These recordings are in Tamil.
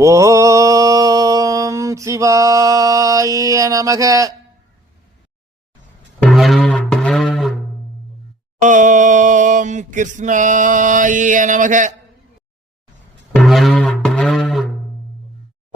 ஓம் சிவாய நமக. ஓம் கிருஷ்ணாய நமக.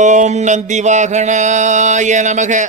ஓம் நந்திவாகனாய நமக.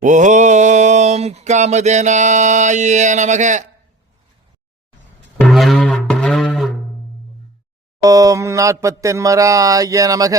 ஓம் காமதேனாய நமக. ஓம் நாற்பத்தென்மராய நமக.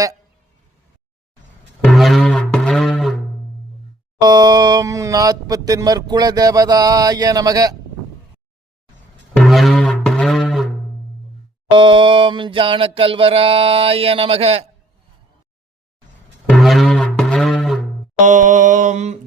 ஓம் நாற்பத்தென்மர் குலதேவதாய நமக. ஓம் ஜானக்கல்வராய நமக. ஓம்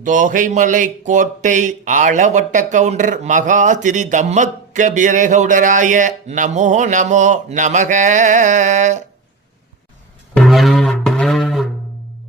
தோகைமலை கோட்டை ஆளவட்ட கவுண்டர் மகா ஸ்ரீ தம்மக்க பீரகவுடராய நமோ நமோ நமக.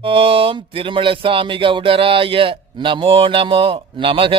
ஓம் திருமலசாமி கவுடராய நமோ நமோ நமக.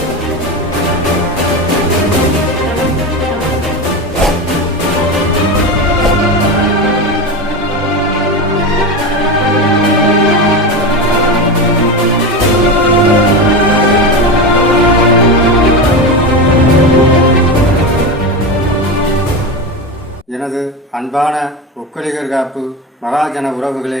அன்பான ஒக்கலிகர் காப்பு மகாஜன உறவுகளே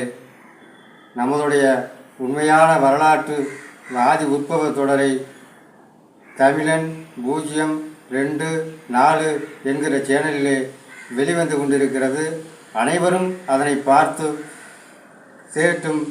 நமதுடைய உண்மையான வரலாற்று ஆதி உற்பவ தொடரை தமிழன் பூஜ்ஜியம் ரெண்டு நாலு என்கிற சேனலிலே வெளிவந்து கொண்டிருக்கிறது. அனைவரும் அதனை பார்த்து சேட்டும்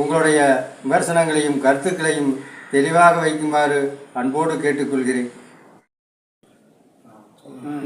உங்களுடைய விமர்சனங்களையும் கருத்துக்களையும் தெளிவாக வைக்குமாறு அன்போடு கேட்டுக்கொள்கிறேன்.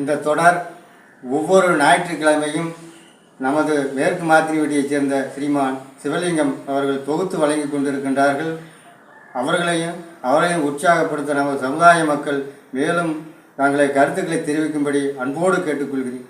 இந்த தொடர் ஒவ்வொரு ஞாயிற்றுக்கிழமையும் நமது மேற்கு மாத்திரிவட்டியைச் சேர்ந்த ஸ்ரீமான் சிவலிங்கம் அவர்கள் தொகுத்து வழங்கி கொண்டிருக்கின்றார்கள். அவர்களையும் அவரையும் உற்சாகப்படுத்த நமது சமுதாய மக்கள் மேலும் தங்களை கருத்துக்களை தெரிவிக்கும்படி அன்போடு கேட்டுக்கொள்கிறேன்.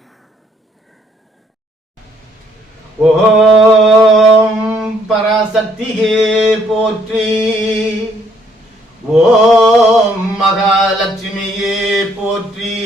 ஓம் பராசக்தியே போற்றி. ஓம் மகாலட்சுமியே போற்றி.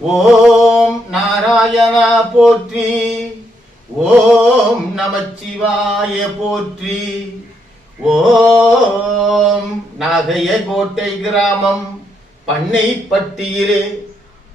ஓம் நாராயணா போற்றி. ஓம் நமச்சிவாய போற்றி. ஓம் நாகைய கோட்டை கிராமம் பண்ணைப்பட்டியிலே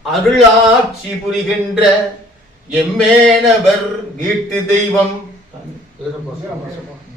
அருளாட்சி புரிகின்ற எம்மேனவர் வீட்டு தெய்வம்.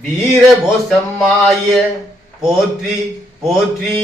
வீரபோசம்மாய போற்றி போற்றி.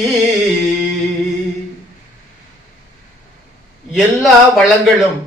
எல்லா வளங்களும்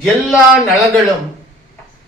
எல்லா நலங்களும்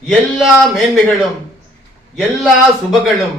எல்லா மேன்மைகளும் எல்லா சுபங்களும்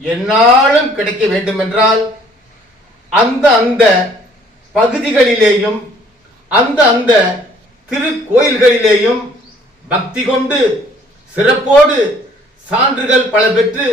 என்னாலும் கிடைக்க வேண்டுமென்றால் அந்த அந்த பகுதிகளிலேயும் அந்த அந்த திருக்கோயில்களிலேயும் பக்தி கொண்டு சிறப்போடு சான்றுகள் பல பெற்று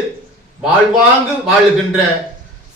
வாழ்வாங்கு வாழுகின்ற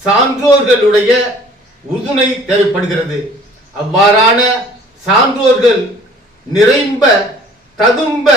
சான்றோர்களுடைய உதுணை தேவைப்படுகிறது. அவ்வாறான சான்றோர்கள் நிறைம்ப ததும்ப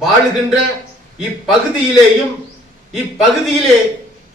வாழுகின்ற இப்பகுதியிலேயும் இப்பகுதியிலே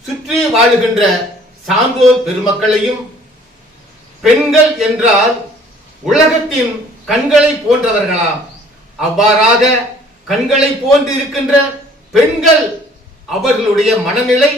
சுற்றி வாழுகின்ற சான்றோர் பெருமக்களையும் பெண்கள் என்றால் உலகத்தின் கண்களை போன்றவர்களாம். அவ்வாறாக கண்களை போன்று இருக்கின்ற பெண்கள் அவர்களுடைய மனநிலை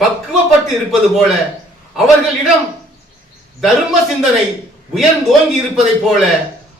பக்குவப்பட்டு இருப்பது போல அவர்களிடம் தர்ம சிந்தனை உயர்ந்தோங்கி இருப்பதைப் போல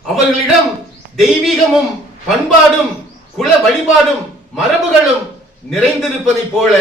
அவர்களிடம் தெய்வீகமும் பண்பாடும் குல வழிபாடும் மரபுகளும் நிறைந்திருப்பதைப் போல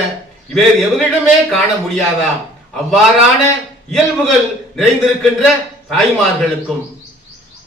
வேறு எவரிடமே காண முடியாதா அவ்வாறான இயல்புகள் நிறைந்திருக்கின்ற தாய்மார்களுக்கும்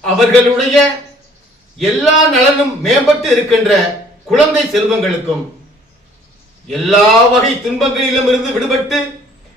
அவர்களுடைய எல்லா நலனும் மேம்பட்டு இருக்கின்ற குழந்தை செல்வங்களுக்கும் எல்லா வகை துன்பங்களிலும் இருந்து விடுபட்டு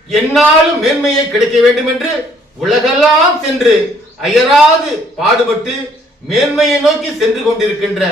என்னாலும் மேன்மையை கிடைக்க வேண்டும் என்று உலகெல்லாம் சென்று அயராது பாடுபட்டு மேன்மையை நோக்கி சென்று கொண்டிருக்கின்ற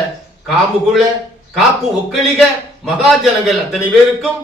காமுகுல காப்பு ஒக்களிக மகாஜனங்கள் அத்தனை பேருக்கும்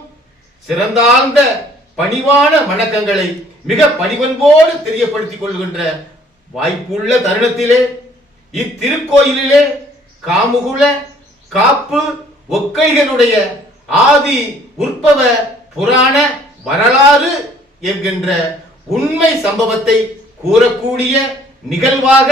சிறந்தார்ந்த பணிவான வணக்கங்களை மிக பணிவன்போடு தெரியப்படுத்திக் கொள்கின்ற வாய்ப்புள்ள தருணத்திலே இத்திருக்கோயிலிலே காமுகுல காப்பு ஒக்கைகளுடைய ஆதி உற்பவ புராண வரலாறு என்கின்ற உண்மை சம்பவத்தை கூறக்கூடிய நிகழ்வாக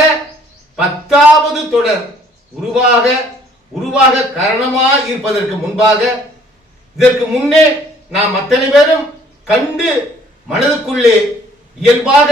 பத்தாவது தொடர் உருவாக உருவாக காரணமாக இருப்பதற்கு முன்பாக இதற்கு முன்னே நாம் அத்தனை பேரும் கண்டு மனதுக்குள்ளே இயல்பாக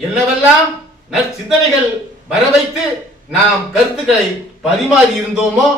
என்னவெல்லாம் நற்சிந்தனைகள் வர வைத்து நாம் கருத்துக்களை பரிமாறி இருந்தோமோ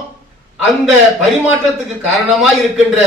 அந்த பரிமாற்றத்துக்கு காரணமாய் இருக்கின்ற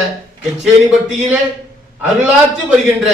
கச்சேரிப்பட்டியிலே அருளாற்று வருகின்ற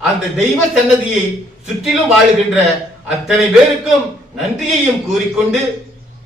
அந்த தெய்வ சன்னதியை சுற்றிலும் வாழுகின்ற அத்தனை பேருக்கும் நன்றியையும் கூறிக்கொண்டு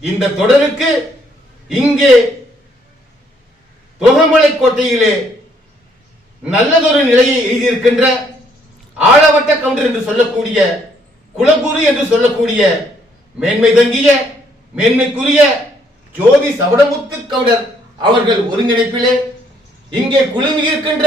இந்த தொடருக்கு இங்கே தொகமலை கோட்டையிலே நல்லதொரு நிலையை எழுதியிருக்கின்ற ஆழவட்ட கவுண்டர் என்று சொல்லக்கூடிய குலகுரு என்று சொல்லக்கூடிய மேன்மை தங்கிய மேன்மைக்குரிய ஜோதி சவடமுத்து கவுண்டர் அவர்கள் ஒருங்கிணைப்பிலே இங்கே குழுமியிருக்கின்ற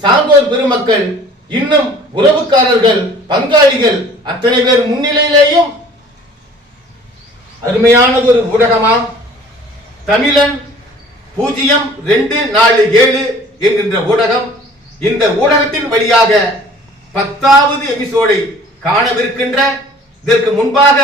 சான்றோர் பெருமக்கள் இன்னும் உறவுக்காரர்கள் பங்காளிகள் அத்தனை பேர் முன்னிலையிலேயும் அருமையானது ஒரு ஊடகமாம் தமிழன் பூஜ்ஜியம் ரெண்டு நாலு ஏழு என்கின்ற ஊடகம் இந்த ஊடகத்தின் வழியாக பத்தாவது எபிசோடை காணவிருக்கின்ற இதற்கு முன்பாக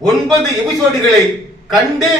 ஒன்பது எபிசோடுகளை கண்டு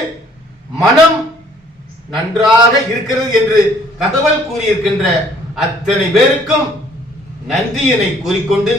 மனம் நன்றாக இருக்கிறது என்று தகவல் கூறியிருக்கின்ற அத்தனை பேருக்கும் நன்றியினை கூறிக்கொண்டு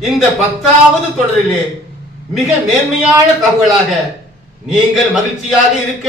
இந்த பத்தாவது தொடரிலே மிக மேன்மையான தகவலாக நீங்கள் மகிழ்ச்சியாக இருக்க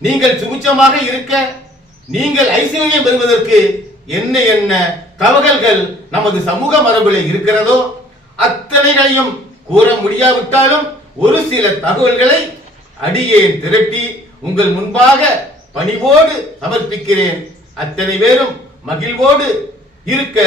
நீங்கள் சுபிச்சமாக இருக்க நீங்கள் ஐஸ்வர்யம் பெறுவதற்கு என்ன என்ன தகவல்கள் நமது சமூக மரபில் இருக்கிறதோ அத்தனைகளையும் கூற முடியாவிட்டாலும் ஒரு சில தகவல்களை அடியே திரட்டி உங்கள் முன்பாக பணிவோடு சமர்ப்பிக்கிறேன். அத்தனை பேரும் மகிழ்வோடு இருக்க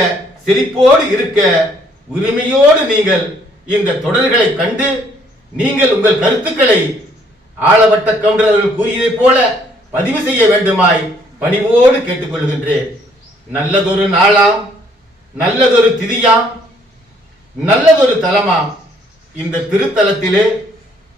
செழிப்போடு இருக்க உரிமையோடு நீங்கள் இந்த தொடர்களை கண்டு நீங்கள் உங்கள் கருத்துக்களை ஆளவட்ட கவுண்டர்கள் கூறியதைப் போல பதிவு செய்ய வேண்டுமாய் பணிவோடு கேட்டுக்கொள்கின்றேன். நல்லதொரு நாளாம் நல்லதொரு திதியாம் நல்லதொரு தலமாம். இந்த திருத்தலத்திலே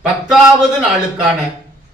பத்தாவது நாளுக்கான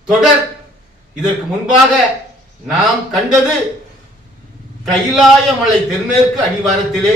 தொடர் இதற்கு முன்பாக நாம் கண்டது கைலாயமலை தென்மேற்கு அடிவாரத்திலே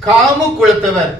காமு குலத்தவர்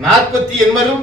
நாற்பத்தி எண்பரும்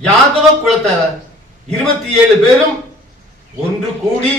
யாதவ குலத்தவர் இருபத்தி ஏழு பேரும் ஒன்று கூடி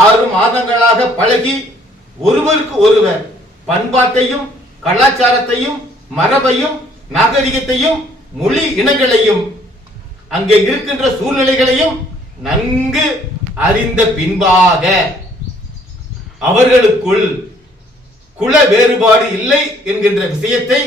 ஆறு மாதங்களாக பழகி ஒருவருக்கு ஒருவர் பண்பாட்டையும் கலாச்சாரத்தையும் மரபையும் நாகரிகத்தையும் மொழி இனங்களையும் அங்கே இருக்கின்ற சூழ்நிலைகளையும் நன்கு அறிந்த பின்பாக அவர்களுக்குள் குல வேறுபாடு இல்லை என்கின்ற விஷயத்தை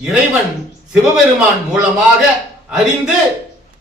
இறைவன் சிவபெருமான் மூலமாக அறிந்து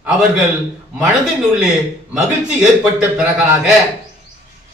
அவர்கள் மனதினுள்ளே மகிழ்ச்சி ஏற்பட்ட பிறகாக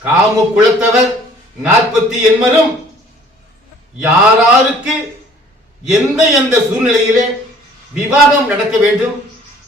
காமு குலத்தவர் நாற்பத்தி எண்பரும் யாராருக்கு எந்த எந்த சூழ்நிலையிலே விவாகம் நடக்க வேண்டும்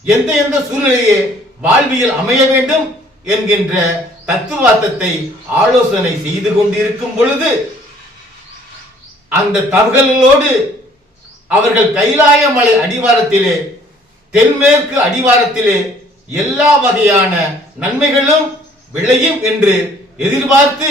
எந்த எந்த சூழ்நிலையே வாழ்வியல் அமைய வேண்டும் என்கின்ற தத்துவார்த்தத்தை ஆலோசனை செய்து கொண்டிருக்கும் பொழுது அந்த தகவல்களோடு அவர்கள் கைலாய மலை அடிவாரத்திலே தென்மேற்கு அடிவாரத்திலே எல்லா வகையான நன்மைகளும் விளையும் என்று எதிர்பார்த்து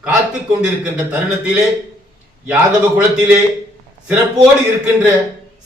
காத்து கொண்டிருக்கின்ற தருணத்திலே யாதவ குலத்திலே சிறப்போடு இருக்கின்ற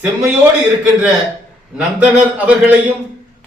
செம்மையோடு இருக்கின்ற நந்தனர் அவர்களையும்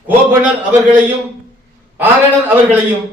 கோபனர் அவர்களையும் ஆரணர் அவர்களையும்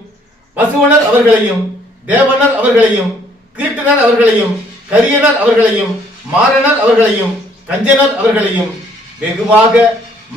வசுவனர் அவர்களையும் தேவனர் அவர்களையும் கீர்த்தனர் அவர்களையும் கரியனர் அவர்களையும் மாறனர் அவர்களையும் கஞ்சனர் அவர்களையும் வெகுவாக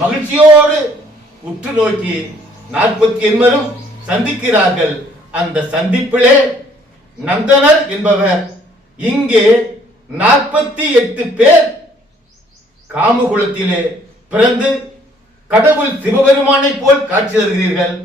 மகிழ்ச்சியோடு உற்று நோக்கி நாற்பத்தி எண்பரும் சந்திக்கிறார்கள். அந்த சந்திப்பிலே நந்தனர் என்பவர் இங்கே நாற்பத்தி எட்டு பேர் காமகுலத்திலே பிறந்து கடவுள் சிவபெருமானை போல் காட்சி தருகிறீர்கள்.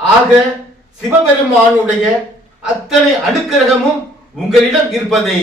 ஆக சிவபெருமானுடைய அத்தனை அனுக்கிரகமும் உங்களிடம் இருப்பதை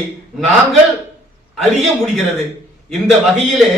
நாங்கள் அறிய முடிகிறது. இந்த வகையிலே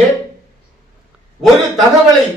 ஒரு தகவலை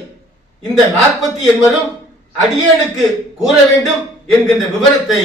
இந்த நாற்பத்தி என்பதும் அடியேனுக்கு கூற வேண்டும் என்கின்ற விவரத்தை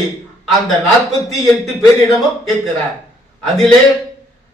அந்த நாற்பத்தி எட்டு பேரிடமும் கேட்கிறார். அதிலே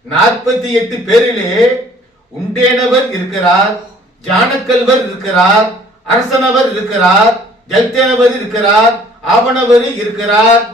நாற்பத்தி எட்டு பேரிலே உண்டேனவர் இருக்கிறார் ஜானக்கல்வர் இருக்கிறார் அரசனவர் இருக்கிறார் ஜல்தேனவர் இருக்கிறார் அவனவர் இருக்கிறார்.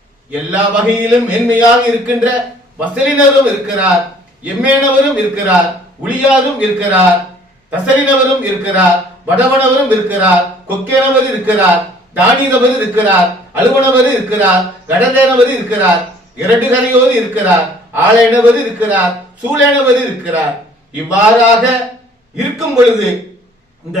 எல்லா வகையிலும் மேன்மையாக இருக்கின்ற வசலினரும் இருக்கிறார். எம்மேனவரும் இருக்கிறார். உளியாரும் இருக்கிறார். தசலினவரும் இருக்கிறார். வடவனவரும் இருக்கிறார். கொக்கேனவர் இருக்கிறார். தானியவர் இருக்கிறார். அலுவனவர் இருக்கிறார். கடதேனவர் இருக்கிறார். இரண்டுகரையோர் இருக்கிறார். ஆளேனவர் இருக்கிறார். சூழனவர் இருக்கிறார். இவ்வாறாக இருக்கும் பொழுது இந்த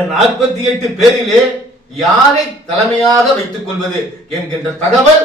நாற்பத்தி எட்டு பேரிலே யாரை தலைமையாக வைத்துக் கொள்வது என்கின்ற தகவல்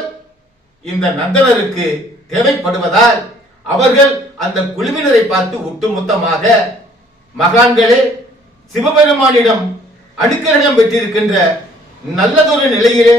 இந்த நந்தனருக்கு தேவைப்படுவதால் அவர்கள் அந்த குழுவினரை பார்த்து ஒட்டுமொத்தமாக மகான்களே சிவபெருமானிடம் அடுக்கரிடம் பெற்றிருக்கின்ற நல்லதொரு நிலையிலே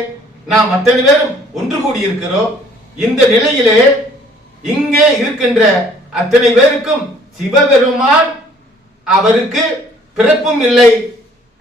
நாம் அத்தனை பேரும் ஒன்று கூடியிருக்கிறோம். இந்த நிலையிலே இங்கே இருக்கின்ற அத்தனை பேருக்கும் சிவபெருமான் அவருக்கு பிறப்பும் இல்லை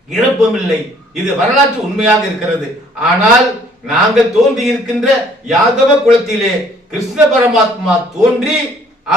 இறப்பும் இல்லை. இது வரலாற்று உண்மையாக இருக்கிறது. ஆனால் நாங்கள் தோன்றி இருக்கின்ற யாதவ குலத்திலே கிருஷ்ண பரமாத்மா தோன்றி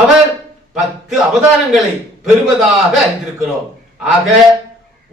அவர் பத்து அவதாரங்களை பெறுவதாக அறிந்திருக்கிறோம். ஆக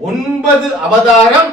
ஒன்பது அவதாரம்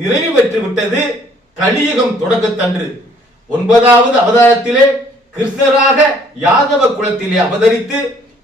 நிறைவு பெற்று விட்டது கலியுகம் தொடக்கத்தன்று. ஒன்பதாவது அவதாரத்திலே கிருஷ்ணராக யாதவ குலத்திலே அவதரித்து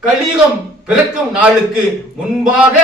கலியுகம் பிறக்கும் நாளுக்கு முன்பாக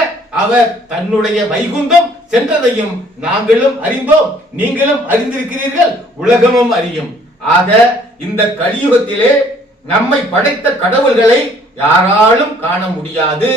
அவர் தன்னுடைய வைகுந்தம் சென்றதையும் நாங்களும் அறிந்தோம். நீங்களும் அறிந்திருக்கிறீர்கள் உலகமும் அறியும். ஆக இந்த கலியுகத்திலே நம்மை படைத்த கடவுள்களை யாராலும் காண முடியாது.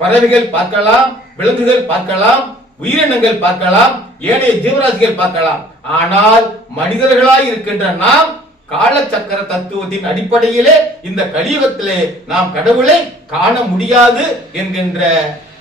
பறவைகள் பார்க்கலாம் விலங்குகள் பார்க்கலாம் உயிரினங்கள் பார்க்கலாம் ஏனைய ஜீவராசிகள் பார்க்கலாம். ஆனால் மனிதர்களாய் இருக்கின்ற நாம் காலச்சக்கர தத்துவத்தின் அடிப்படையிலே இந்த கலியுகத்திலே நாம் கடவுளை காண முடியாது என்கின்ற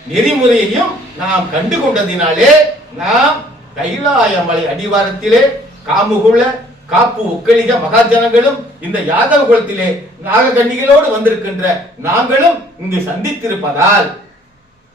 நெறிமுறையையும் நாம் கண்டு கொண்டதினாலே நாம் கைலாய மலை அடிவாரத்திலே காமுகுல காப்பு ஒக்கலிக மகாஜனங்களும் இந்த யாதவ குலத்திலே நாககன்னிகளோடு வந்திருக்கின்ற நாங்களும் இங்கு சந்தித்திருப்பதால்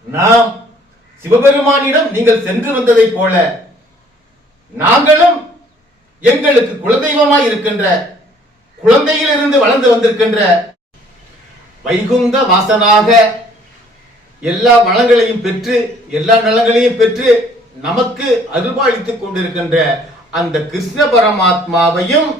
நாம் சிவபெருமானிடம் நீங்கள் சென்று வந்ததைப் போல நாங்களும் எங்களுக்கு குலதெய்வமாய் இருக்கின்ற குழந்தையிலிருந்து வளர்ந்து வந்திருக்கின்ற வைகுந்த வாசனாக எல்லா வளங்களையும் பெற்று எல்லா நலங்களையும் பெற்று நமக்கு அருள்பாலித்துக் கொண்டிருக்கின்ற அந்த கிருஷ்ண பரமாத்மாவையும்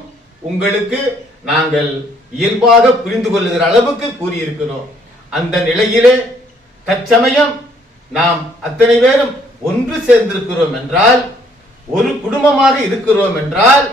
உங்களுக்கு நாங்கள் இயல்பாக புரிந்து கொள்ளுகிற அளவுக்கு கூறியிருக்கிறோம். அந்த நிலையிலே தற்சமயம் நாம் அத்தனை பேரும் ஒன்று சேர்ந்திருக்கிறோம் என்றால் ஒரு குடும்பமாக இருக்கிறோம் என்றால்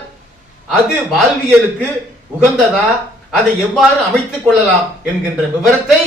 அது வாழ்வியலுக்கு உகந்ததா? அதை எவ்வாறு அமைத்துக் கொள்ளலாம் என்கின்ற விவரத்தை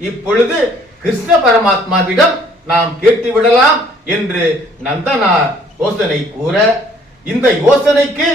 இப்பொழுது கிருஷ்ண பரமாத்மாவிடம் நாம் கேட்டு விடலாம் என்று நந்தனார் யோசனை கூற இந்த யோசனைக்கு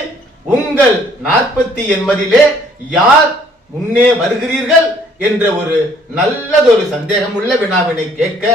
உங்கள் நாற்பத்தி எண்பதிலே யார் முன்னே வருகிறீர்கள் என்ற ஒரு நல்லதொரு சந்தேகமுள்ள வினாவினை கேட்க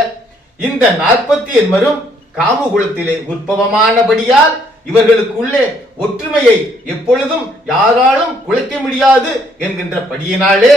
இந்த நாற்பத்தி எண்பரும் காமகுலத்திலே உற்பவமானபடியால் இவர்களுக்குள்ளே ஒற்றுமையை எப்பொழுதும் யாராலும் குலைக்க முடியாது என்கின்ற படியினாலே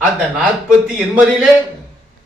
அந்த நாற்பத்தி எண்பதிலே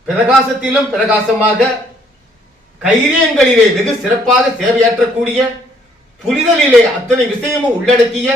பிரகாசத்திலும் பிரகாசமாக கைரியங்களிலே வெகு சிறப்பாக சேவையாற்றக்கூடிய புரிதலிலே அத்தனை விஷயமும் உள்ளடக்கிய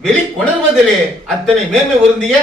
வெளிக்கொணர்வதிலே அத்தனை மேன்மை பொருந்திய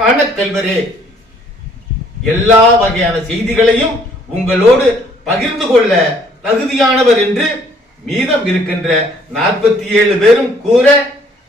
ஆனக்கல்வரே. எல்லா வகையான செய்திகளையும் உங்களோடு பகிர்ந்து கொள்ள தகுதியானவர் என்று மீதம் இருக்கின்ற நாற்பத்தி ஏழு பேரும் கூற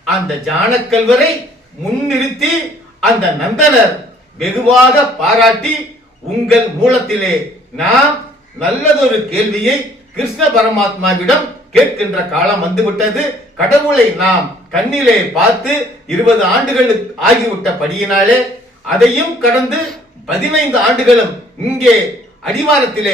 அந்த ஜானக்கல்வரை முன்னிறுத்தி அந்த நந்தனர் வெகுவாக பாராட்டி உங்கள் மூலத்திலே நாம் நல்லதொரு கேள்வியை கிருஷ்ண பரமாத்மாவிடம் கேட்கின்ற காலம் வந்துவிட்டது. கடவுளை நாம் கண்ணிலே பார்த்து இருபது ஆண்டுகளுக்கு ஆகிவிட்ட படியினாலே அதையும் கடந்து பதினைந்து ஆண்டுகளும் இங்கே அடிவாரத்திலே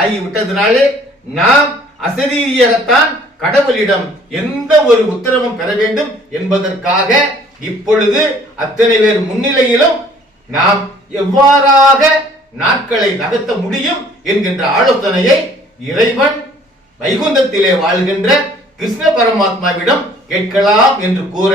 ஆகிவிட்டதினாலே நாம் அசரீரியகத்தான் கடவுளிடம் எந்த ஒரு உத்தரவும் பெற வேண்டும் என்பதற்காக இப்பொழுது அத்தனை பேர் முன்னிலையிலும் நாம் எவ்வாறாக நாட்களை நகர்த்த முடியும் என்கின்ற ஆலோசனையை இறைவன் வைகுந்தத்திலே வாழ்கின்ற கிருஷ்ண பரமாத்மாவிடம் கேட்கலாம் என்று கூற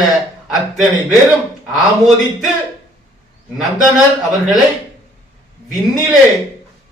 அத்தனை பேரும் ஆமோதித்து நந்தனர் அவர்களை விண்ணிலே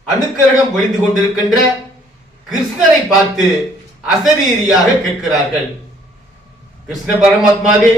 அணுக்கரகம் ஒழிந்து கொண்டிருக்கின்ற கிருஷ்ணரை பார்த்து அசரீரியாக கேட்கிறார்கள். கிருஷ்ண பரமாத்மாவே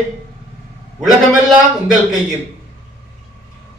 உலகமெல்லாம் உங்கள் கையில்.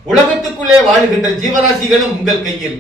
உலகத்துக்குள்ளே வாழுகின்ற ஜீவராசிகளும் உங்கள் கையில்.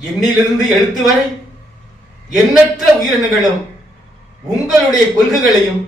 எண்ணிலிருந்து எழுத்து வரை எண்ணற்ற உயிரினங்களும் உங்களுடைய கொள்கைகளையும்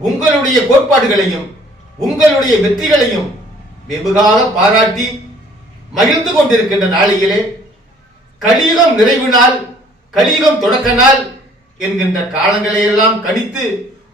உங்களுடைய கோட்பாடுகளையும் உங்களுடைய வெற்றிகளையும் வெகுகாக பாராட்டி மகிழ்ந்து கொண்டிருக்கின்ற நாளிலே கலியுகம் நிறைவு நாள் கலியுகம் தொடக்க நாள் என்கின்ற காலங்களை எல்லாம் கணித்து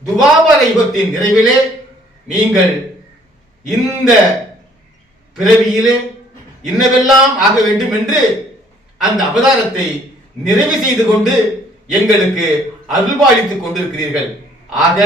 துவாபர யுகத்தின் நிறைவிலே நீங்கள் இந்த பிறவியிலே இன்னவெல்லாம் ஆக வேண்டும் என்று அந்த அவதாரத்தை நிறைவு செய்து கொண்டு எங்களுக்கு அருள்பாலித்துக் கொண்டிருக்கிறீர்கள். ஆக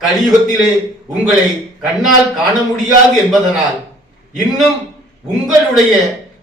கலியுகத்திலே உங்களை கண்ணால் காண முடியாது என்பதனால் இன்னும் உங்களுடைய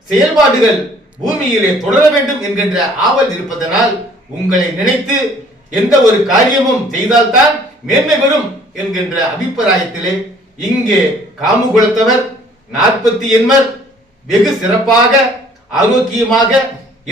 செயல்பாடுகள் பூமியிலே தொடர வேண்டும் என்கின்ற ஆவல் இருப்பதனால் உங்களை நினைத்து எந்த ஒரு காரியமும் செய்தால்தான் மேன்மை பெறும் என்கின்ற அபிப்பிராயத்திலே இங்கே காமுகுலத்தவர் நாற்பத்தி எண்மர் வெகு சிறப்பாக ஆரோக்கியமாக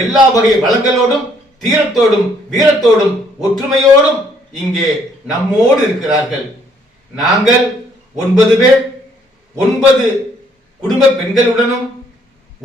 எல்லா வகை வளங்களோடும் தீரத்தோடும் வீரத்தோடும் ஒற்றுமையோடும் இங்கே நம்மோடு இருக்கிறார்கள். நாங்கள் ஒன்பது பேர் ஒன்பது குடும்ப பெண்களுடனும்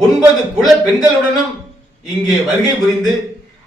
ஒன்பது குல பெண்களுடனும் இங்கே வருகை புரிந்து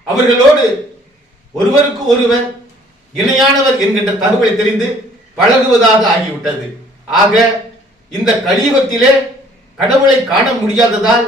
அவர்களோடு ஒருவருக்கு ஒருவர் இணையானவர் என்கின்ற தகவலை தெரிந்து பழகுவதாக ஆகிவிட்டது. ஆக இந்த கலியுகத்திலே கடவுளை காண முடியாததால்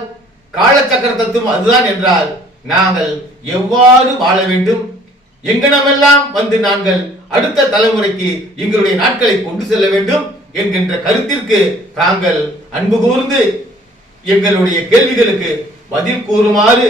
காலச்சக்கர தத்துவம் அதுதான் என்றால் நாங்கள் எவ்வாறு வாழ வேண்டும்? எங்கனமெல்லாம் வந்து நாங்கள் அடுத்த தலைமுறைக்கு எங்களுடைய நாட்களை கொண்டு செல்ல வேண்டும் என்கின்ற கருத்திற்கு தாங்கள் அன்பு கூர்ந்து எங்களுடைய கேள்விகளுக்கு பதில் கூறுமாறு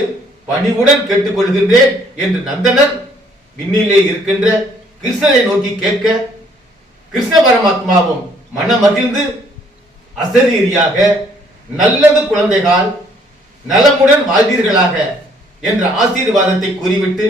பணிவுடன் கேட்டுக்கொள்கின்றேன் என்று நந்தனர் விண்ணிலே இருக்கின்ற கிருஷ்ணனை நோக்கி கேட்க கிருஷ்ண பரமாத்மாவும் மனமகிழ்ந்து அசரீரியாக நல்லது குழந்தைகள் நலமுடன் வாழ்வீர்களாக என்ற ஆசீர்வாதத்தை கூறிவிட்டு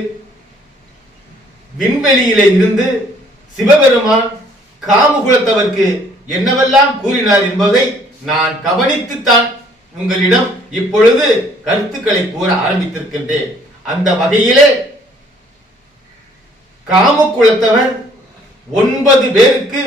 விண்வெளியிலே இருந்து சிவபெருமான் காமுகுலத்தவர்க்கு என்னவெல்லாம் கூறினார் என்பதை நான் கவனித்துத்தான் உங்களிடம் இப்பொழுது கருத்துக்களை கூற ஆரம்பித்திருக்கின்றேன். அந்த வகையிலே காமுகுலத்தவர் ஒன்பது பேருக்கு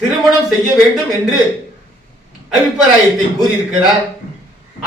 திருமணம் செய்ய வேண்டும் என்று அபிப்பிராயத்தை கூறியிருக்கிறார்.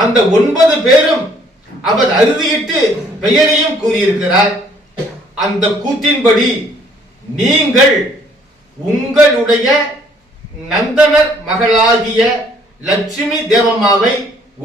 அந்த ஒன்பது பேரும் அவர் அறுதியிட்டு பெயரையும் கூறியிருக்கிறார். அந்த கூற்றின்படி நீங்கள் உங்களுடைய நந்தனர் மகளாகிய லட்சுமி தேவம்மாவை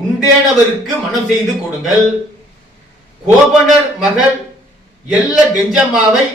உண்டேனவருக்கு மனம் செய்து கொடுங்கள். கோபனர் மகள் எல்ல கெஞ்சம்மாவை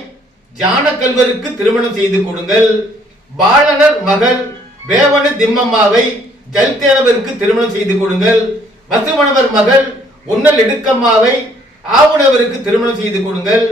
ஜானக்கல்வருக்கு திருமணம் செய்து கொடுங்கள். பாலனர் மகள் வேவனு திம்மம்மாவை ஜல்தேனவருக்கு திருமணம் செய்து கொடுங்கள். வசுமணவர் மகள் உன்னல் எடுக்கம்மாவை ஆவுணவருக்கு திருமணம் செய்து கொடுங்கள்.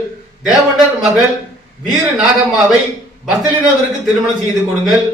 தேவனர் மகள் வீர நாகம்மாவை பசலினவருக்கு திருமணம் செய்து கொடுங்கள்.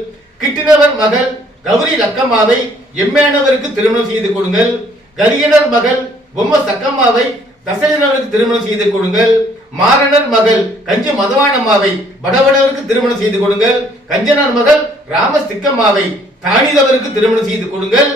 கிட்டினவர் மகள் கௌரி லக்கம்மாவை எம்மேனவருக்கு திருமணம் செய்து கொடுங்கள். கரியனர் மகள் பொம்ம சக்கம்மாவை தசலினவருக்கு திருமணம் செய்து கொடுங்கள். மாரணர் மகள் கஞ்சி மதவானம்மாவை படவடவருக்கு திருமணம் செய்து கொடுங்கள். கஞ்சனர் மகள் ராம சிக்கம்மாவை தனிதவருக்கு திருமணம் செய்து கொடுங்கள்.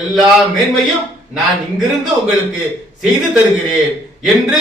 எல்லா மேன்மையும் நான் இங்கிருந்து உங்களுக்கு செய்து தருகிறேன் என்று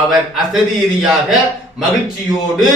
அவர் அசதியாக மகிழ்ச்சியோடு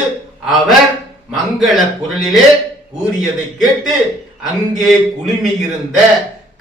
அவர் மங்கள குரலிலே கூறியதை கேட்டு அங்கே குழுமியிருந்த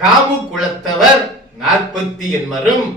காமு குலத்தவர் நாற்பத்தி எண்மரும்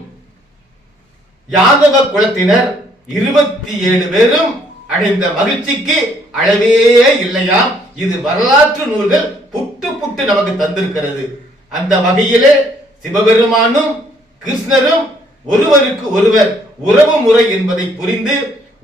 யாதவ குலத்தினர் இருபத்தி ஏழு பேரும் அடைந்த மகிழ்ச்சிக்கு அளவே இல்லையாம். இது வரலாற்று நூல்கள் புட்டு புட்டு நமக்கு தந்திருக்கிறது. அந்த வகையிலே சிவபெருமானும் கிருஷ்ணரும் ஒருவருக்கு ஒருவர் உறவு முறை என்பதை புரிந்து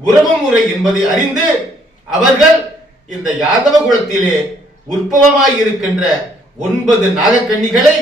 உறவு முறை என்பதை அறிந்து அவர்கள் இந்த யாதவ குலத்திலே உற்பவமாய் இருக்கின்ற ஒன்பது நாகக்கன்னிகளை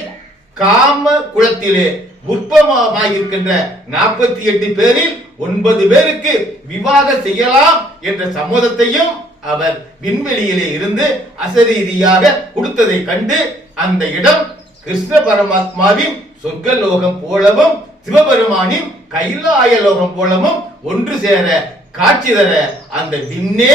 காம குலத்திலே உற்பவமாய் இருக்கின்ற நாற்பத்தி எட்டு பேரில் ஒன்பது பேருக்கு விவாக செய்யலாம் என்ற சம்மதத்தையும் அவர் விண்வெளியிலே இருந்து அசரீதியாக கொடுத்ததை கண்டு அந்த இடம் கிருஷ்ண பரமாத்மாவின் சொர்க்கலோகம் போலவும் சிவபெருமானின் கைலாய லோகம் போலவும் ஒன்று சேர காட்சி தர அந்த விண்ணே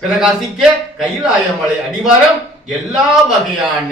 பிரகாசிக்க கைலாய மலை அடிவாரம் எல்லா வகையான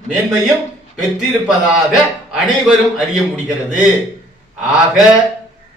மேன்மையும் பெற்றிருப்பதாக அனைவரும் அறிய முடிகிறது. ஆக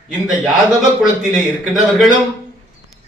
இந்த யாதவ குலத்திலே இருக்கின்றவர்களும்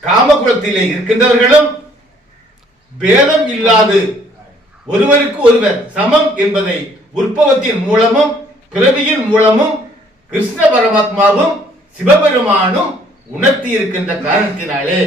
காம குலத்திலே இருக்கின்றவர்களும் பேதம் இல்லாது ஒருவருக்கு ஒருவர் சமம் என்பதை உற்பவத்தின் மூலமும் பிறவியின் மூலமும் கிருஷ்ண பரமாத்மாவும் சிவபெருமானும் உணர்த்தி இருக்கின்ற காரணத்தினாலே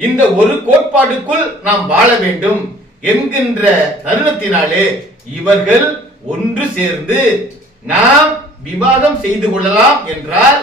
இந்த ஒரு கோட்பாட்டுக்குள் நாம் வாழ வேண்டும் என்கின்ற தருணத்தினாலே இவர்கள் ஒன்று சேர்ந்து நாம் விவாதம் செய்து கொள்ளலாம் என்றால்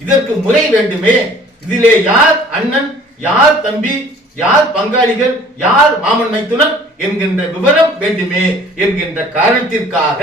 இதற்கு முறை வேண்டுமே. இதிலே யார் அண்ணன் யார் தம்பி யார் பங்காளிகள் யார் மாமன் மைத்துனர் என்கின்ற விவரம் வேண்டுமே என்கின்ற காரணத்திற்காக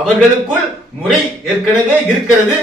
அவர்களுக்குள் முறை ஏற்கனவே இருக்கிறது.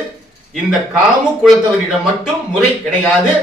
இந்த காமு குலத்தவரிடம் மட்டும் முறை கிடையாது.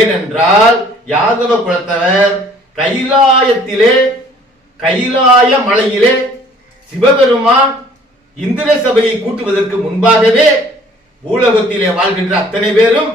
ஏனென்றால் யாதவ குலத்தவர் கைலாயத்திலே கைலாய மலையிலே சிவபெருமான் இந்திர சபையை கூட்டுவதற்கு முன்பாகவே பூலோகத்திலே வாழ்கின்ற அத்தனை பேரும்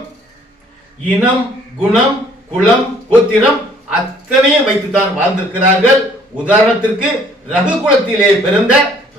இனம் குணம் குலம் கோத்திரம் அத்தனையும் வைத்துத்தான் வாழ்ந்திருக்கிறார்கள். உதாரணத்திற்கு ரகுகுலத்திலே பிறந்த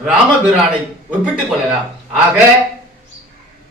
ராமபிரானை ஒப்பிட்டுக் கொள்ளலாம். ஆக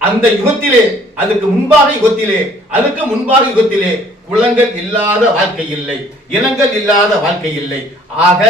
அந்த யுகத்திலே அதுக்கு முன்பாக யுகத்திலே அதுக்கு முன்பாக யுகத்திலே குலங்கள் இல்லாத வாழ்க்கை இல்லை இனங்கள் இல்லாத வாழ்க்கை இல்லை. ஆக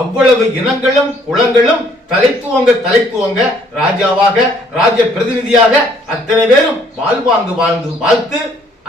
அவ்வளவு இனங்களும் குலங்களும் தலைத்துவங்க தலைத்துவங்க ராஜாவாக ராஜ பிரதிநிதியாக அத்தனை பேரும் வாழ்வாங்கு வாழ்ந்து வாழ்த்து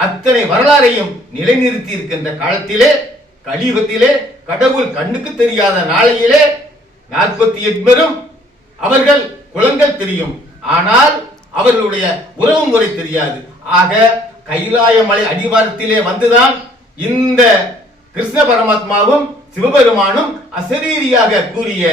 அத்தனை வரலாறையும் நிலைநிறுத்தி இருக்கின்ற காலத்திலே கலியுகத்திலே கடவுள் கண்ணுக்கு தெரியாத நாளையிலே நாற்பத்தி எட்பெரும் அவர்கள் குலங்கள் தெரியும். ஆனால் அவர்களுடைய உறவு முறை தெரியாது. ஆக கைலாய மலை அடிவாரத்திலே வந்துதான் இந்த கிருஷ்ண பரமாத்மாவும் சிவபெருமானும் அசரீரியாக கூறிய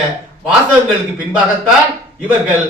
வாசகங்களுக்கு பின்பாகத்தான் இவர்கள்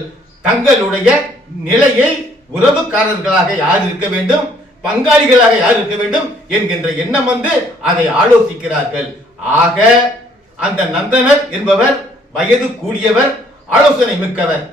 தங்களுடைய நிலையை உறவுக்காரர்களாக யார் இருக்க வேண்டும் பங்காளிகளாக யார் இருக்க வேண்டும் என்கின்ற எண்ணம் வந்து அதை ஆலோசிக்கிறார்கள். ஆக அந்த நந்தனர் என்பவர் வயது கூடியவர் ஆலோசனை மிக்கவர்.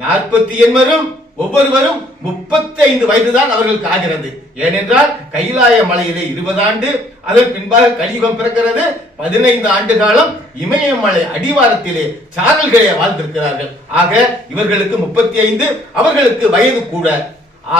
நாற்பத்தி எண்பரும் ஒவ்வொருவரும் முப்பத்தி ஐந்து வயதுதான் அவர்களுக்கு ஆகிறது. ஏனென்றால் கைலாய மலையிலே இருபது ஆண்டு அதன் பின்பாக கலியுகம் பிறக்கிறது பதினைந்து ஆண்டு காலம் இமயமலை அடிவாரத்திலே சாரல்களே வாழ்ந்திருக்கிறார்கள். ஆக இவர்களுக்கு முப்பத்தி ஐந்து அவர்களுக்கு வயது கூட.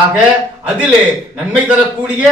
ஆக அதிலே நன்மை தரக்கூடிய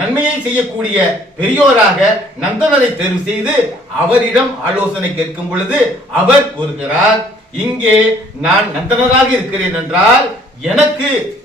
நன்மையை செய்யக்கூடிய பெரியோராக நந்தனரை தேர்வு செய்து அவரிடம் ஆலோசனை கேட்கும் பொழுது அவர் கூறுகிறார் இங்கே நான் நந்தனராக இருக்கிறேன் என்றால் எனக்கு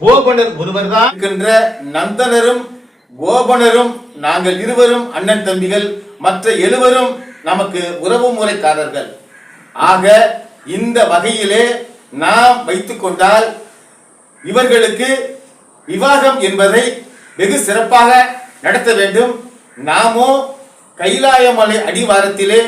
கோபனர் ஒருவர்தான் இருக்கின்ற நந்தனரும் கோபனரும் நாங்கள் இருவரும் அண்ணன் தம்பிகள் மற்ற எழுவரும் நமக்கு உறவு முறைக்காரர்கள். ஆக இந்த வகையிலே நாம் வைத்துக்கொண்டால் இவர்களுக்கு விவாகம் என்பதை வெகு சிறப்பாக நடத்த வேண்டும். நாமோ கைலாயமலை அடிவாரத்திலே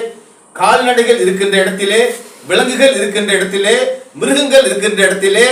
கால்நடைகள் இருக்கின்ற இடத்திலே விலங்குகள் இருக்கின்ற இடத்திலே மிருகங்கள் இருக்கின்ற இடத்திலே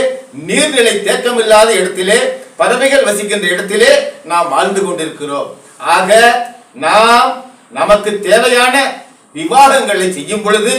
நீர்நிலை தேக்கமில்லாத இடத்திலே பறவைகள் வசிக்கின்ற இடத்திலே நாம் வாழ்ந்து கொண்டிருக்கிறோம். ஆக நாம் நமக்கு தேவையான விவாதங்களை செய்யும் பொழுது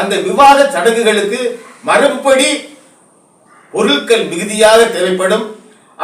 அந்த விவாத சடங்குகளுக்கு மரபுப்படி பொருட்கள் மிகுதியாக தேவைப்படும்.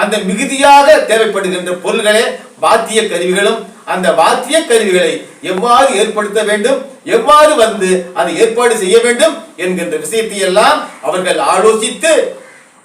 அந்த மிகுதியாக தேவைப்படுகின்ற பொருள்களே வாத்திய கருவிகளும் அந்த வாத்திய கருவிகளை எவ்வாறு ஏற்படுத்த வேண்டும் எவ்வாறு வந்து அதை ஏற்பாடு செய்ய வேண்டும் என்கின்ற விஷயத்தை எல்லாம் அவர்கள் ஆலோசித்து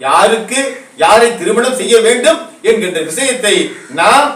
யாருக்கு யாரை திருமணம் செய்ய வேண்டும் என்கின்ற விஷயத்தை நாம்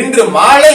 இன்று மாலை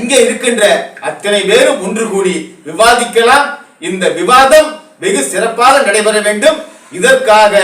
இங்கே இருக்கின்ற அத்தனை பேரும் ஒன்று கூடி விவாதிக்கலாம். இந்த விவாதம் வெகு சிறப்பாக நடைபெற வேண்டும். இதற்காக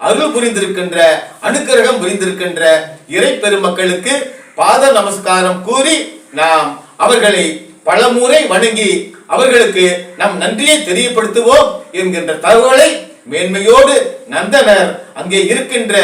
அருள் புரிந்திருக்கின்ற அனுக்கிரகம் புரிந்திருக்கின்ற இறை பெருமக்களுக்கு பாத நமஸ்காரம் கூறி நாம் அவர்களை பலமுறை வணங்கி அவர்களுக்கு நம் நன்றியை தெரியப்படுத்துவோம் என்கின்ற தகவலை மேன்மையோடு நந்தனர் அங்கே இருக்கின்ற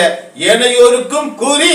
ஏனையோருக்கும் கூறி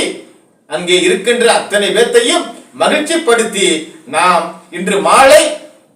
அங்கே இருக்கின்ற அத்தனை பேர்த்தையும் மகிழ்ச்சிப்படுத்தி நாம் இன்று மாலை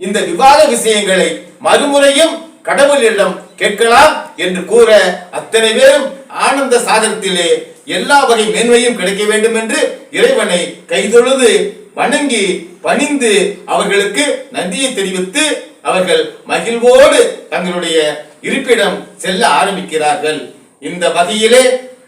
இந்த விவாத விஷயங்களை மறுமுறையும் கடவுளிடம் கேட்கலாம் என்று கூற அத்தனை பேரும் ஆனந்த சாகரத்திலே எல்லா வகை மேன்மையும் கிடைக்க வேண்டும் என்று இறைவனை கைதொழுது வணங்கி பணிந்து அவர்களுக்கு நன்றியை தெரிவித்து அவர்கள் மகிழ்வோடு தங்களுடைய இருப்பிடம் செல்ல ஆரம்பிக்கிறார்கள். இந்த வகையிலே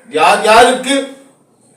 யார் யாருக்கு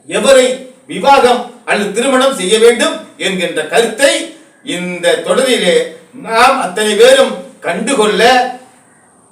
எவரை விவாகம் அல்லது திருமணம் செய்ய வேண்டும் என்கின்ற கருத்தை இந்த தொடரிலே நாம் அத்தனை பேரும் கண்டுகொள்ள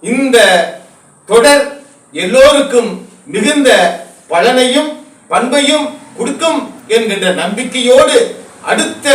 இந்த தொடர் எல்லோருக்கும் மிகுந்த பலனையும் பண்பையும் கொடுக்கும் என்கின்ற நம்பிக்கையோடு அடுத்த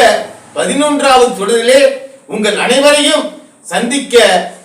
பதினொன்றாவது தொடரிலே உங்கள் அனைவரையும் சந்திக்க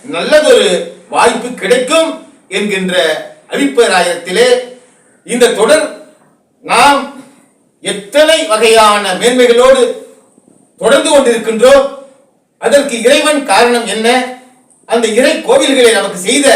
நல்லதொரு வாய்ப்பு கிடைக்கும் என்கின்ற அபிப்பிராயத்திலே இந்த தொடர் நாம் எத்தனை வகையான மேன்மைகளோடு தொடர்ந்து கொண்டிருக்கின்றோம்? அதற்கு இறைவன் காரணம் என்ன? அந்த இறை கோவில்களை நமக்கு செய்த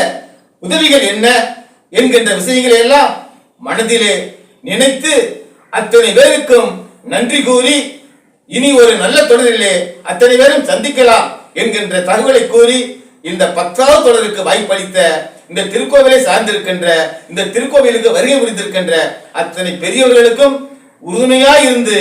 உதவிகள் என்ன என்கின்ற விஷயங்களை எல்லாம் மனதிலே நினைத்து அத்தனை பேருக்கும் நன்றி கூறி இனி ஒரு நல்ல தொடரிலே அத்தனை பேரும் சந்திக்கலாம் என்கின்ற தகவலை கூறி இந்த பத்தாவது தொடருக்கு வாய்ப்பளித்த இந்த திருக்கோவிலை சார்ந்திருக்கின்ற இந்த திருக்கோவிலுக்கு வருகை புரிந்திருக்கின்ற அத்தனை பெரியவர்களுக்கும் உறுதுணையாய் இருந்து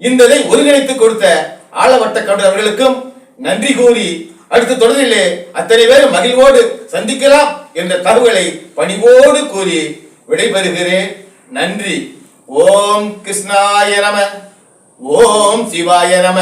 இந்ததை ஒருங்கிணைத்து கொடுத்த ஆளவட்ட கவுண்டர் அவர்களுக்கும் நன்றி கூறி அடுத்த தொடரிலே அத்தனை பேரும் மகிழ்வோடு சந்திக்கலாம் என்ற தகவலை பணிவோடு கூறி விடைபெறுகிறேன். நன்றி. ஓம் கிருஷ்ணாய நம. ஓம் சிவாய நம.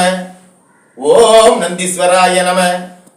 ஓம் நந்தீஸ்வராய நம.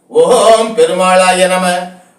ஓம் பெருமாளாய நம.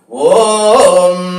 ஓம்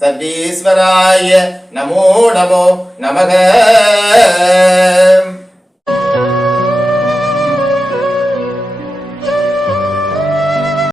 சர்வீஸ்வராய நமோ நமோ நமக.